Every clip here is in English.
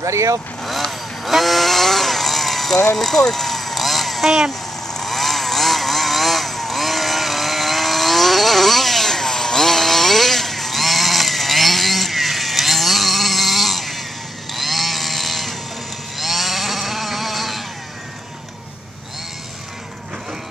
Ready? Yep. Go ahead and record. I am.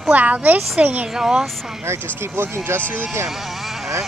Wow, this thing is awesome. All right, just keep looking just through the camera. All right,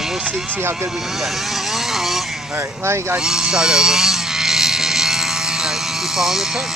and we'll see see how good we can get it. All right, now you guys start over. All right, keep following the truck.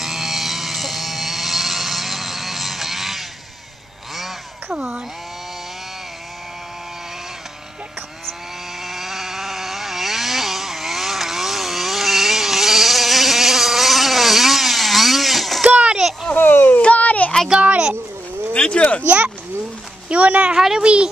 Come on. Here it comes. Got it! Oh! Got it! I got it! Did you? Yep. You wanna, how do we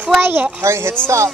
play it? All right, hit stop.